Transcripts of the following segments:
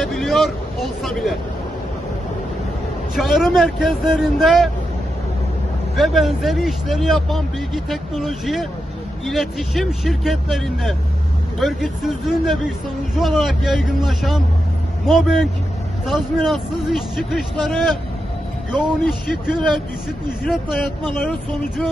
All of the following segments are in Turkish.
edebiliyor olsa bile. Çağrı merkezlerinde ve benzeri işleri yapan bilgi teknoloji iletişim şirketlerinde örgütsüzlüğün de bir sonucu olarak yaygınlaşan mobbing, tazminatsız iş çıkışları, yoğun iş yükü ve düşük ücret dayatmaları sonucu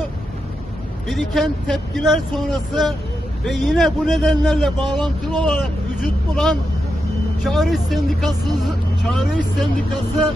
biriken tepkiler sonrası ve yine bu nedenlerle bağlantılı olarak vücut bulan Çağrı Sendikası, Çağrı Sendikası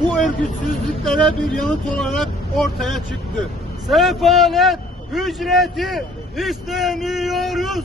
bu örgütsüzlüklere bir yanıt olarak ortaya çıktı. Sefalet ücreti istemiyoruz.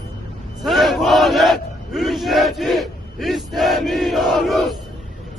Sefalet ücreti istemiyoruz.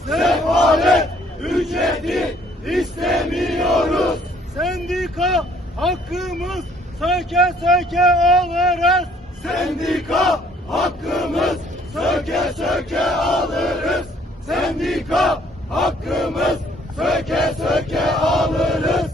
Sefalet ücreti istemiyoruz. Sendika hakkımız söke söke alırız. Sendika hakkımız söke söke alırız. Sendika hakkımız söke söke alırız.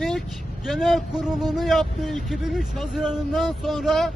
İlk genel kurulunu yaptığı 2003 Haziran'ından sonra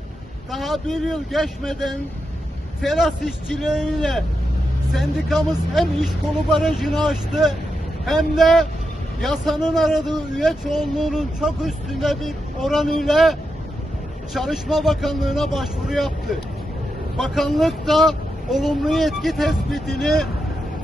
daha bir yıl geçmeden teras işçileriyle sendikamız hem iş kolu barajını açtı hem de yasanın aradığı üye çoğunluğunun çok üstünde bir oranıyla Çalışma Bakanlığı'na başvuru yaptı. Bakanlık da olumlu yetki tespitini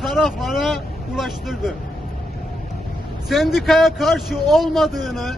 taraflara ulaştırdı. Sendikaya karşı olmadığını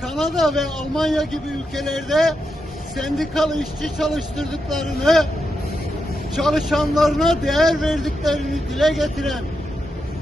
Kanada ve Almanya gibi ülkelerde sendikalı işçi çalıştırdıklarını çalışanlarına değer verdiklerini dile getiren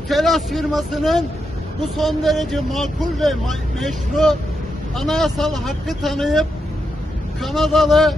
Telas firmasının bu son derece makul ve meşru anayasal hakkı tanıyıp Kanadalı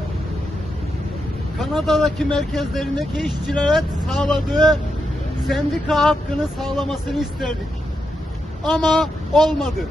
Kanada'daki merkezlerindeki işçilere sağladığı sendika hakkını sağlamasını isterdik. Ama olmadı.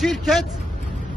Şirket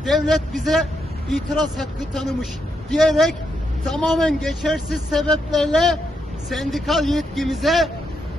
devlet bize itiraz hakkı tanımış diyerek tamamen geçersiz sebeplerle sendikal yetkimize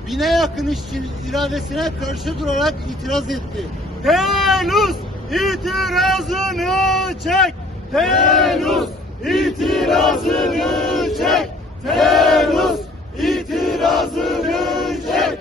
bine yakın işçi iradesine karşı durarak itiraz etti. Henüz itirazını çek! Henüz itirazını çek! Henüz itirazını çek!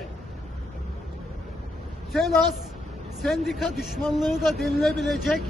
Telas sendika düşmanlığı da denilebilecek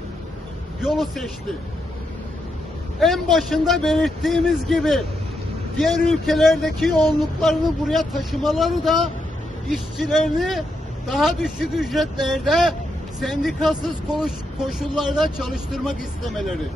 yolu seçti. En başında belirttiğimiz gibi diğer ülkelerdeki yoğunluklarını buraya taşımaları da işçilerini daha düşük ücretlerde sendikasız koş- koşullarda çalıştırmak istemeleri.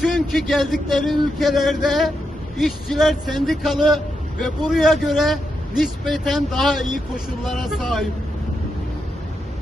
Çünkü geldikleri ülkelerde işçiler sendikalı ve buraya göre nispeten daha iyi koşullara sahip.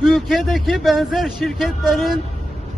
Ülkedeki benzer şirketlerin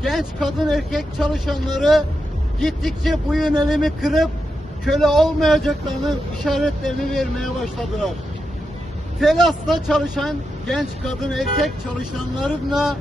genç kadın erkek çalışanları gittikçe bu yönelimi kırıp köle olmayacaklarının işaretlerini vermeye başladılar. Telas'ta çalışan genç kadın erkek çalışanların da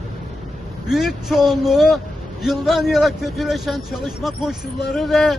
büyük çoğunluğu yıldan yıla kötüleşen çalışma koşulları ve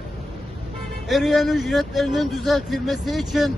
eriyen ücretlerinin düzeltilmesi için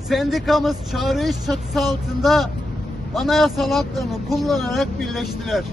sendikamız çağrı iş çatısı altında anayasal haklarını kullanarak birleştiler.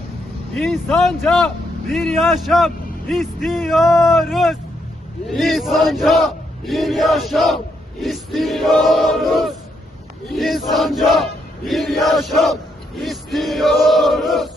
İnsanca bir yaşam istiyoruz. İnsanca bir yaşam istiyoruz. İnsanca bir yaşam istiyoruz.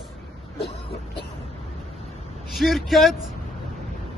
Şirket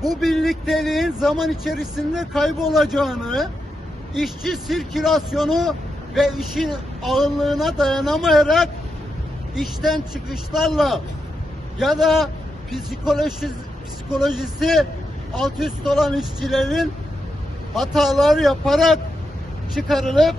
bu birlikteliğin zaman içerisinde kaybolacağını, işçi sirkülasyonu ve işin ağırlığına dayanamayarak işten çıkışlarla ya da psikoloji, psikolojisi alt üst olan işçilerin hatalar yaparak çıkarılıp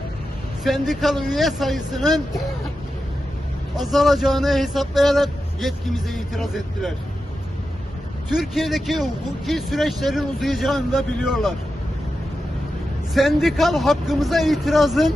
sendikalı üye sayısının azalacağını hesaplayarak yetkimize itiraz ettiler. Türkiye'deki hukuki süreçlerin uzayacağını da biliyorlar. Sendikal hakkımıza itirazın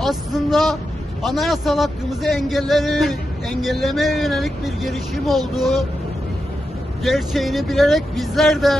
aslında anayasal hakkımızı engelleri, engellemeye yönelik bir girişim olduğu gerçeğini bilerek bizler de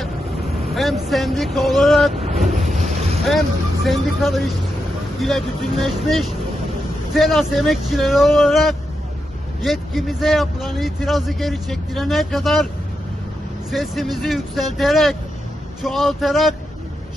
hem sendika olarak hem sendikalı iş ile bütünleşmiş telas emekçileri olarak yetkimize yapılan itirazı geri çektirene kadar sesimizi yükselterek, çoğaltarak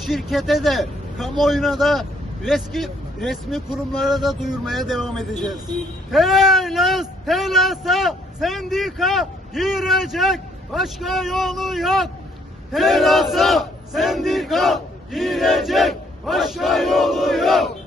şirkete de, kamuoyuna da resmi, resmi kurumlara da duyurmaya devam edeceğiz. Telas, telasa, sendika girecek, başka yolu yok. Telasa, sendika girecek, başka yolu yok.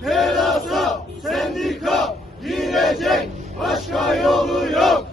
Telasa, sendika girecek, başka yolu yok.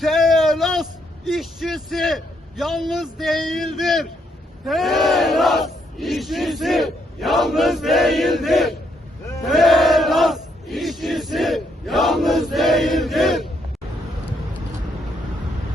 Telas işçisi yalnız değildir. Telas işçisi yalnız değildir. Telas işçisi yalnız değildir.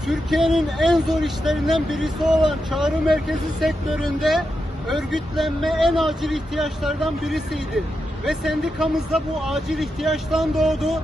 Türkiye'nin en zor işlerinden birisi olan çağrı merkezi sektöründe örgütlenme en acil ihtiyaçlardan birisiydi. Ve sendikamızda bu acil ihtiyaçtan doğdu.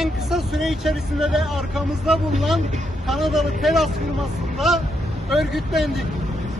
En kısa süre içerisinde de arkamızda bulunan Kanadalı Teras firmasında örgütlendik.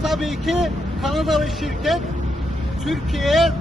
Tabii ki Kanadalı şirket Türkiye'ye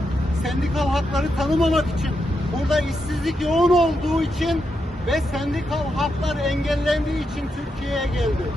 sendikal hakları tanımamak için, burada işsizlik yoğun olduğu için ve sendikal haklar engellendiği için Türkiye'ye geldi.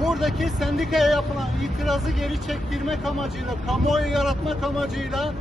Buradaki sendikaya yapılan itirazı geri çektirmek amacıyla, kamuoyu yaratmak amacıyla,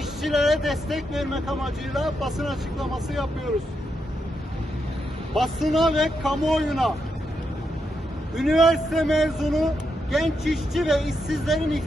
işçilere destek vermek amacıyla basın açıklaması yapıyoruz. Basına ve kamuoyuna üniversite mezunu genç işçi ve işsizlerin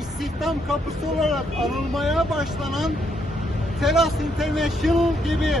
istihdam kapısı olarak anılmaya başlanan Telas International gibi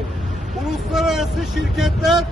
uluslararası şirketler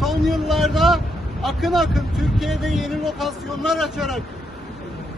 son yıllarda akın akın Türkiye'de yeni lokasyonlar açarak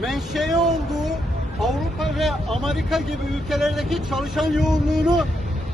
menşei olduğu Avrupa ve Amerika gibi ülkelerdeki çalışan yoğunluğunu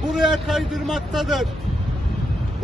buraya kaydırmaktadır.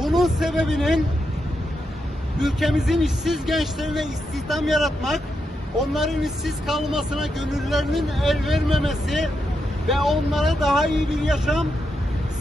Bunun sebebinin ülkemizin işsiz gençlerine istihdam yaratmak, onların işsiz kalmasına gönüllerinin el vermemesi ve onlara daha iyi bir yaşam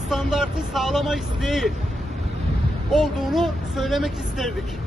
standartı sağlama isteği olduğunu söylemek isterdik.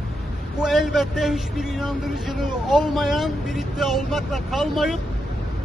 Bu elbette hiçbir inandırıcılığı olmayan bir iddia olmakla kalmayıp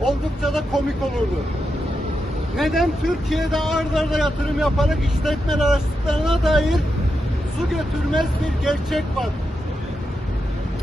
oldukça da komik olurdu. Neden Türkiye'de ard arda yatırım yaparak işletmeler açtıklarına dair su götürmez bir gerçek var.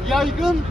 Yaygın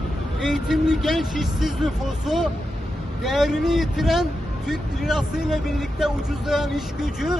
eğitimli genç işsiz nüfusu, değerini yitiren Türk lirası ile birlikte ucuzlayan iş gücü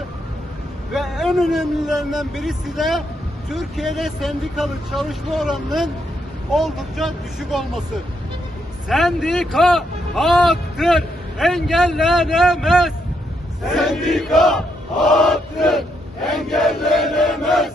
ve en önemlilerinden birisi de Türkiye'de sendikalı çalışma oranının oldukça düşük olması. Sendika haktır, engellenemez. Sendika haktır, engellenemez.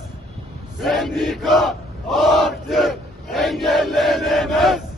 Sendika haktır, engellenemez.